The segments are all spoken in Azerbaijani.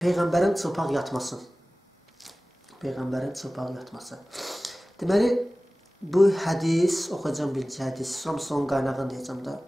Peyğəmbərin çılpaq yatması. Peyğəmbərin çılpaq yatması. Deməli, bu hədis, oxuyacağım birinci hədis. Sonra son qaynağını deyəcəm də.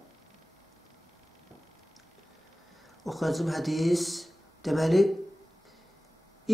Oxuyacağım hədis. Deməli,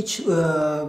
ilk ə,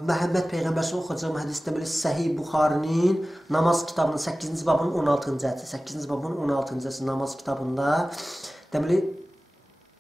Məhəmməd Peyğəmbər oxuyacağım hədis deməli Səhih Buxarinin namaz kitabının 8-ci babının 16-cı hədisi. 8-ci babının 16-cı hədisi namaz kitabında deməli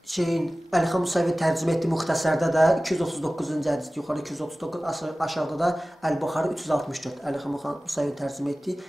şeyin Əlixan Musavi tərcümə etdiyi müxtəsərdə də 239-cu hədis yuxarı 239 aşağıda da Əl-Buxari 364. Əlixan Musavi tərcümə etdiyi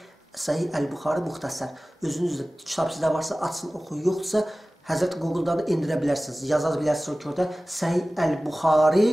Səhih Əl-Buxari müxtəsər. Özünüz də kitab sizdə varsa açın oxuyun, yoxsa Həzrət Google-dan da indirə bilərsiniz. Yaza bilərsiniz orada Səhih Əl-Buxari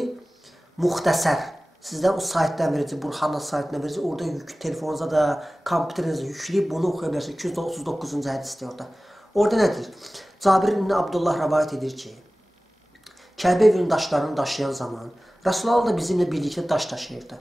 müxtəsər. Sizdən o saytdan verəcək, Burhanın saytından verəcək. Orada yük, telefonunuza da, kompüterinizə yükləyib bunu oxuya bilərsiniz. 239-cu hədisdir orada. Orada nədir? Cabir ibn Abdullah rəvayət edir ki, Kəbə evinin daşlarını daşıyan zaman Rasulullah da bizimlə birlikdə daş daşıyırdı.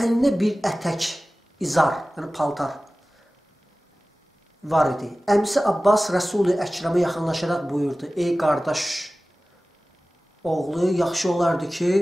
Əlinə bir ətək, izar, yəni paltar var idi. Əmisi Abbas Rəsul-i Əkrəmə yaxınlaşaraq buyurdu: "Ey qardaş, oğlu yaxşı olardı ki,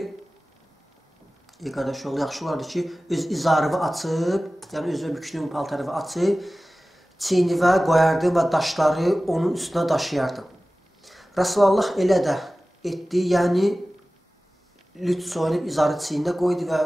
ey qardaş oğlu yaxşı olardı ki, öz izarını açıb, yəni özünə bükdüyün paltarını açıb çiynivə qoyardı və daşları onun üstünə daşıyardı. Rasulullah elə də etdi, yəni lüt soyunub izarı çiyninə qoydu və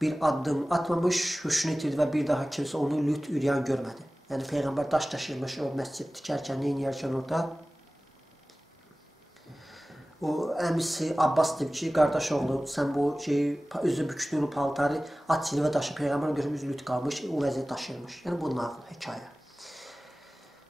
bir addım atmamış, huşunu itirdi və bir daha kimsə onu lüt üryan görmədi. Yəni Peyğəmbər daş daşıyırmış o məscid tikərkən, neyniyərkən orada. O əmisi Abbas deyib ki, qardaş oğlu, sən bu şeyi, üzü bükdüyün paltarı at çiynivə daşı, Peyğəmbər görüm üzü lüt qalmış, o vəziyyət daşıyırmış. Yəni bu nağıl, hekayə.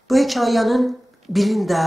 Bu hekayənin birində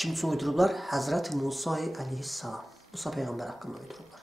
kim üçün uydurublar? Həzrət Musa əleyhissalam. Musa peyğəmbər haqqında uydurublar.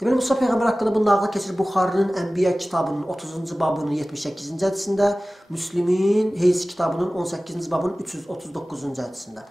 Deməli Musa peyğəmbər haqqında bu nağıl keçir Buxarinin Ənbiya kitabının 30-cu babının 78-ci hədisində, Müslimin Heyz kitabının 18-ci babının 339-cu hədisində.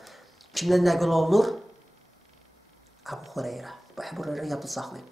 Kimdən nəql olunur? Əbu Hüreyrə. Bu Əbu Hüreyrə yadda saxlayın.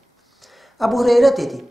Əbu Hüreyrə dedi: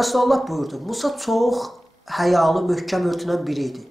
Rasulullah buyurdu: Musa çox həyalı, möhkəm örtünən biri idi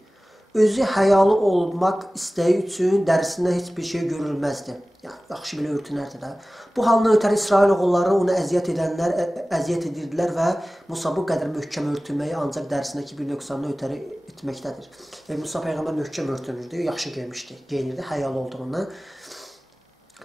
özü həyalı olmaq istəyi üçün dərisindən heç bir şey görülməzdi. Yəni, yaxşı belə örtünərdi də. Bu halına ötəri İsrail oğulları onu əziyyət edənlər ə, əziyyət edirdilər və Musa bu qədər möhkəm örtünməyi ancaq dərisindəki bir nöqsanını ötəri etməkdədir. Və Musa Peyğəmbər möhkəm örtünürdü, yaxşı geymişdi, geyinirdi, həyalı olduğundan.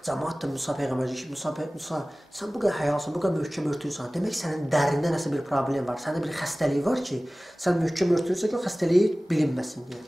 Cəmaat da Musa Peyğəmbər ki, Musa, Musa, sən bu qədər həyalısın, bu qədər möhkəm örtürsən. Demək sənin dərində nəsə bir problem var, səndə bir xəstəlik var ki, sən möhkəm örtürsən ki, o xəstəliyi bilinməsin deyə.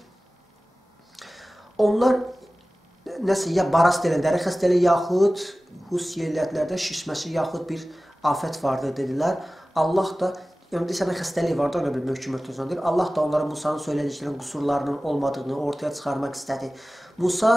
Onlar nəsə ya baras deyilən dəri xəstəliyi yaxud hus yerlərdə şişməsi yaxud bir afət vardır dedilər. Allah da yəni desən xəstəlik var da ona bir möhkəm örtüsündür. Allah da onlara Musanın söylədiklərinin qüsurlarının olmadığını ortaya çıxarmaq istədi. Musa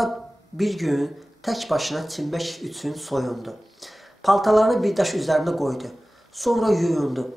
bir gün tək başına çimmək üçün soyundu. Paltarlarını bir daş üzərinə qoydu. Sonra yuyundu.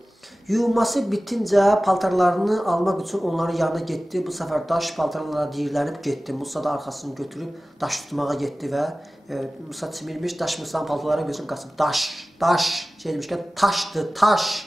Yuyulması bitincə paltarlarını almaq üçün onların yanına getdi. Bu səfər daş paltarlara diyirlənib getdi. Musa da arxasını götürüb daş tutmağa getdi və e, Musa çimirmiş, daş Musanın paltarlarını götürüb qaçıb. Daş, daş şey demişkən taşdır, taş.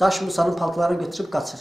Daş Musanın paltarlarını götürüb qaçır.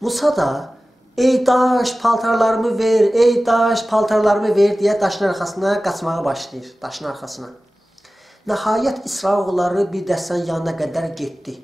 Musa da Ey daş, paltarlarımı ver, ey daş, paltarlarımı ver deyə daşın arxasına qaçmağa başlayır, daşın arxasına. Nəhayət İsrailoğulları bir dəstənin yanına qədər getdi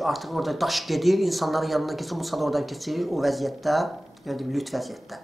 artıq orada daş gedir, insanların yanına keçir, Musa da oradan keçirir o vəziyyətdə, yəni lüt vəziyyətdə.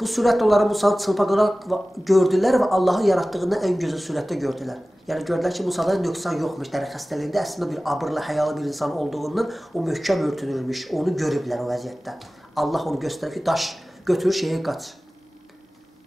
Bu sürətlə onları Musanı çılpaqlaraq gördülər və Allahın yaratdığını ən gözəl sürətdə gördülər. Yəni gördülər ki, Musada nöqsan yoxmuş, dəri xəstəliyində əslində bir abırlı, həyalı bir insan olduğundan o möhkəm örtünülmüş, onu görüblər o vəziyyətdə. Allah onu göstərir ki, daş götür şeyə qaç.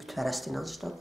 Bütpərəst inancda.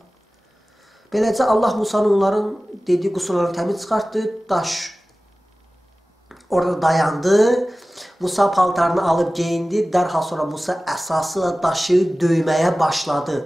Beləcə Allah Musanın onların dediyi qüsurlarını təmiz çıxartdı, daş Orada dayandı. Musa paltarını alıb geyindi. Dərhal sonra Musa əsasıyla daşı döyməyə başladı.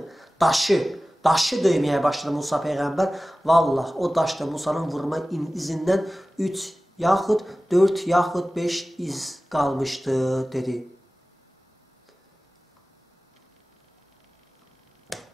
Daşı, daşı döyməyə başladı Musa peyğəmbər. Vallah o daşda Musanın vurma izindən 3 yaxud 4 yaxud 5 iz qalmışdı dedi.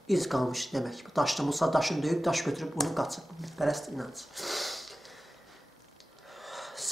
İz qalmış demək. Bu daşda Musa daşını döyüb daş götürüb bunu qaçıb. Pərəst inanc.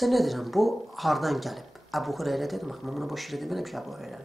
Sizə nə deyirəm? Bu hardan gəlib? Əbu Hüreyrə dedim, axı mən buna boş yerə demirəm ki, Əbu Hüreyrə.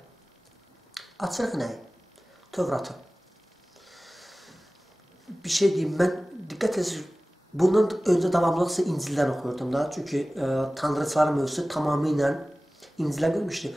Açırıq nəyi? Tövratı. Bir şey deyim, mən diqqət edin, Bundan öncə davamlılıq isə İncildən oxuyurdum da. Çünki ə, tanrıçılar mövzusu tamamilə İncilə görmüşdü.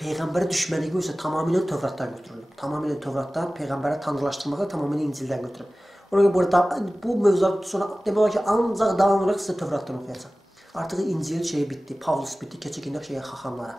Peyğəmbərə düşmənliyi isə tamamilə Tövratdan götürülüb. Tamamilə Tövratdan peyğəmbərə tanrılaşdırmağa tamamilə İncildən götürülüb. Ona görə burada bu mövzular sonra demək olar ki, ancaq davam olaraq sizə Tövratdan oxuyacağam. Artıq İncil şeyi bitdi, Pavlus bitdi, keçək şeyə xaxamlara.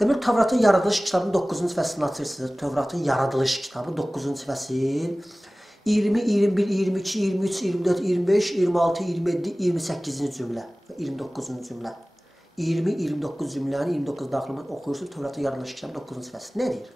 Demək Tövratın yaradılış kitabının 9-cu fəslini açırsınız. Tövratın yaradılış kitabı 9-cu fəsil 20, 21, 22, 23, 24, 25, 26, 27, 28-ci cümlə və 29-cu cümlə. 20, 29 cümləni 29 daxilində oxuyursunuz. Tövratın yaradılış kitabı 9-cu fəsil. Nə deyir?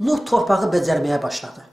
Nuh torpağı becərməyə başladı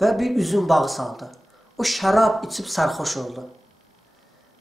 və bir üzüm bağı saldı. O şərab içib sərxoş oldu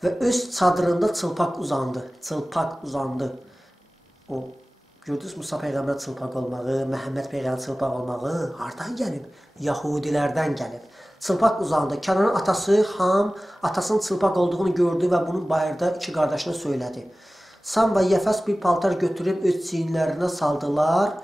və öz çadırında çılpaq uzandı. Çılpaq uzandı. O gördünüz Musa peyğəmbər çılpaq olmağı, Məhəmməd peyğəmbər çılpaq olmağı hardan gəlib? Yahudilərdən gəlib. Çılpaq uzandı. Kənanın atası Ham atasının çılpaq olduğunu gördü və bunun bayırda iki qardaşına söylədi. Sam və Yefəs bir paltar götürüb öz çiyinlərinə saldılar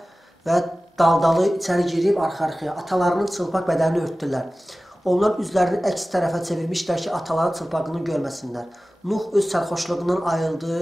və daldalı içəri girib arxa-arxaya atalarının çılpaq bədənini örtdülər. Onlar üzlərini əks tərəfə çevirmişlər ki, ataların çılpaqlığını görməsinlər. Nuh öz sərxoşluğundan ayıldı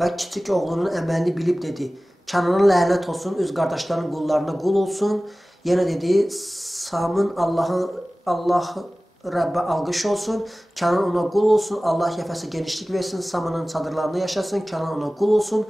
və kiçik oğlunun əməlini bilib dedi: "Kənana lənət olsun, öz qardaşlarının qullarına qul olsun." Yenə dedi: "Samın Allahın Allah Rəbbə alqış olsun. Kənan ona qul olsun. Allah yəfəsə genişlik versin. Samının çadırlarında yaşasın. Kənan ona qul olsun."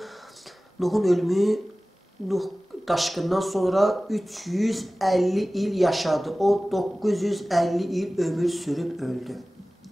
Nuhun ölümü Nuh daşqından sonra 350 il yaşadı. O 950 il ömür sürüb öldü.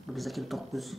Bizdəki 9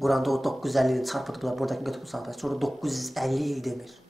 Quranda o 950 il çarpıdıblar, buradakı götürüb müsabiqə. Sonra 950 il demir.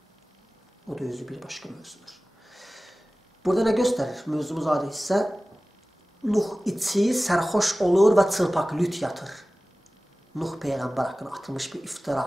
O da özü bir başqa mövzudur. Burada nə göstərir? Mövzumuz adi hissə Nuh içi sərxoş olur və çılpaq lüt yatır. Nuh peyğəmbər haqqında atılmış bir iftira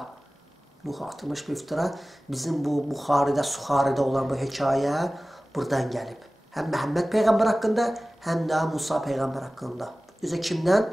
atılmış bir iftira bizim bu Buxaridə, Suxaridə olan bu hekayə buradan gəlib. Həm Məhəmməd peyğəmbər haqqında, həm də Musa peyğəmbər haqqında. Özə kimdən?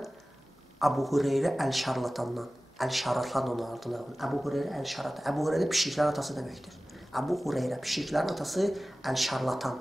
Abu Hureyra əl-Şarlatandan. Əl-Şarlatan onun adını. Abu Hureyra əl-Şarlatan. Abu Hureyra pişiklərin atası deməkdir. Abu Hureyra pişiklərin atası əl-Şarlatan.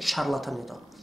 Şarlatan idi o.